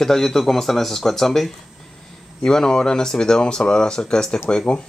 ¿Qué tal YouTube? ¿Cómo están? Es Squad Zombie. Y bueno, ahora en este video vamos a hablar acerca de este juego.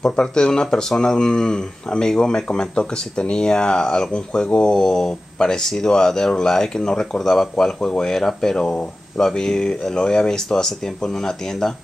Por parte de una persona, un amigo me comentó que si tenía algún juego parecido a Dead or Like, no recordaba cuál juego era, pero lo había, lo había visto hace tiempo en una tienda.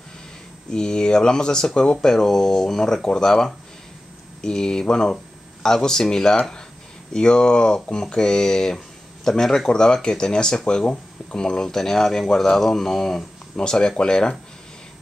Y hablamos de ese juego, pero no recordaba. Y bueno, algo similar. Yo como que también recordaba que tenía ese juego, como lo tenía bien guardado, no, no sabía cuál era.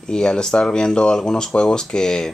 Y al estar viendo algunos juegos que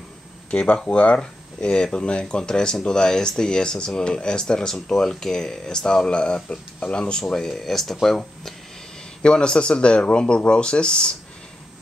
que iba a jugar, eh, pues me encontré sin duda este y ese es el, este resultó el que estaba hablando sobre este juego. Y bueno, este es el de Rumble Roses.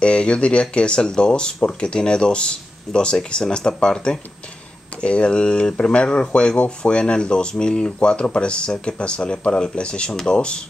Eh, yo diría que es el 2 porque tiene dos, 2X en esta parte. El primer juego fue en el 2004, parece ser que salió para el PlayStation 2.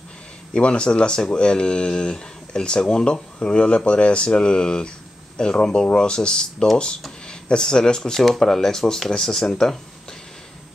Y bueno, este es la el, el, segundo. Yo le podría decir el, el Rumble Roses 2. Este salió exclusivo para el Xbox 360.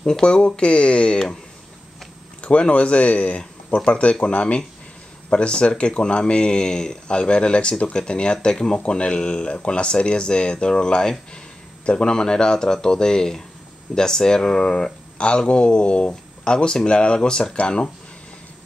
Un juego que, bueno, es de por parte de Konami. Parece ser que Konami, al ver el éxito que tenía Tecmo con, el, con las series de Dead or Alive, de alguna manera trató de, de hacer algo, algo similar, algo cercano,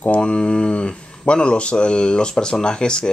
con, bueno, los, los personajes,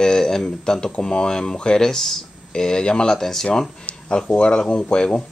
tanto como en mujeres, eh, llama la atención al jugar algún juego.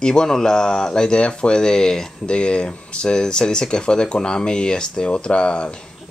Y bueno, la, la idea fue de, de se, se, dice que fue de Konami y este otra,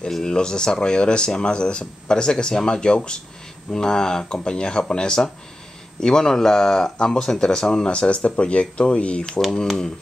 los desarrolladores se llama, parece que se llama Jokes, una compañía japonesa. Y bueno, la, ambos se interesaron en hacer este proyecto y fue un,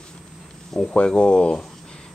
un juego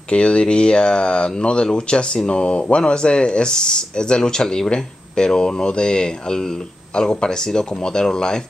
que yo diría no de lucha, sino, bueno, es de, es, es de lucha libre, pero no de algo parecido como Dead or Life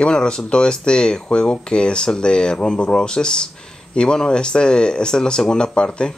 y bueno, resultó este juego que es el de Rumble Roses. Y bueno, este, esta es la segunda parte.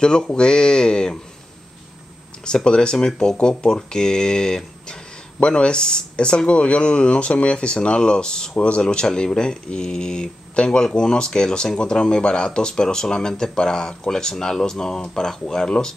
Yo lo jugué, se podría decir muy poco porque, bueno, es, es algo, yo no soy muy aficionado a los juegos de lucha libre y tengo algunos que los he encontrado muy baratos, pero solamente para coleccionarlos, no para jugarlos.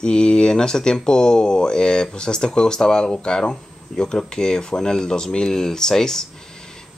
Y en ese tiempo, eh, pues este juego estaba algo caro yo creo que fue en el 2006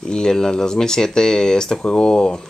y en el 2007 este juego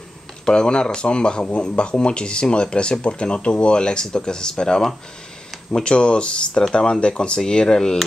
por alguna razón bajó, bajó muchísimo de precio porque no tuvo el éxito que se esperaba muchos trataban de conseguir el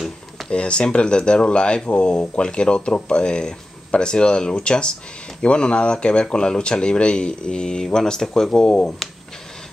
eh, siempre el de Dead or Live o cualquier otro eh, parecido de luchas y bueno nada que ver con la lucha libre y, bueno este juego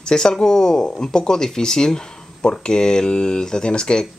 sí es algo un poco difícil porque te tienes que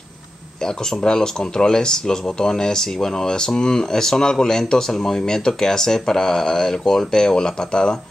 acostumbrar a los controles, los botones y bueno, son, son algo lentos el movimiento que hace para el golpe o la patada.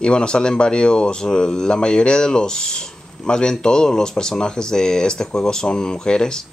Y bueno, salen varios, la mayoría de los, más bien todos los personajes de este juego son mujeres.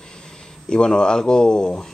Y bueno, algo,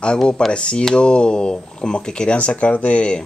algo parecido como que querían sacar de,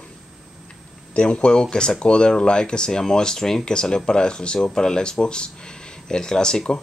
de un juego que sacó Dead Like que se llamó Stream, que salió para exclusivo para el Xbox, el clásico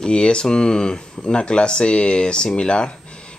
y es un, una clase similar.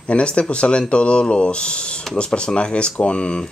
En este pues salen todos los, los personajes con,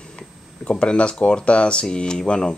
con prendas cortas y bueno,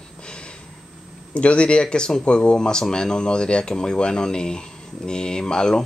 yo diría que es un juego más o menos, no diría que muy bueno ni, ni malo,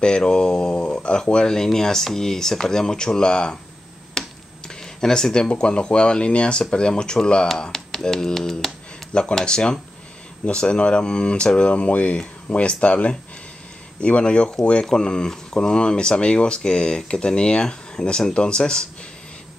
pero al jugar en línea sí se perdía mucho la... En ese tiempo cuando jugaba en línea se perdía mucho la, el, la conexión, no sé, no era un servidor muy, muy estable y bueno, yo jugué con, uno de mis amigos que, tenía en ese entonces.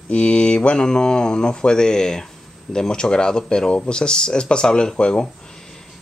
Y bueno, no, no fue de, de mucho grado, pero pues es, es pasable el juego.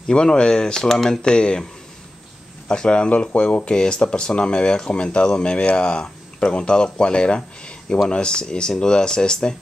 Y bueno, eh, solamente aclarando el juego que esta persona me había comentado, me había preguntado cuál era. Y bueno, es, y sin duda es este.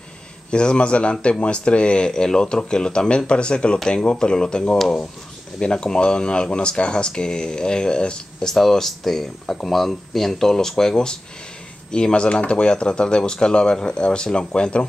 Quizás más adelante muestre el otro que lo también parece que lo tengo, pero lo tengo bien acomodado en algunas cajas que he, estado este, acomodando bien todos los juegos y más adelante voy a tratar de buscarlo a ver, a ver si lo encuentro.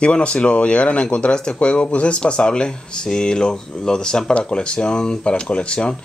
Y bueno, si lo llegaran a encontrar este juego, pues es pasable. Si lo, lo desean para colección, para colección.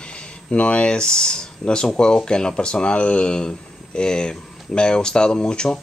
No es, no es un juego que en lo personal eh, me ha gustado mucho,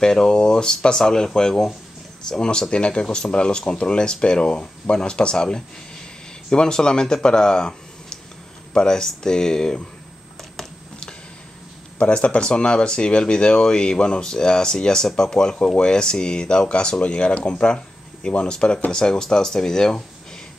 pero es pasable el juego. Uno se tiene que acostumbrar a los controles, pero bueno, es pasable. Y bueno, solamente para para este para esta persona a ver si ve el video y bueno, así ya sepa cuál juego es y dado caso lo llegara a comprar. Y bueno, espero que les haya gustado este video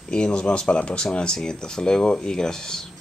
y nos vemos para la próxima en el siguiente. Hasta luego y gracias.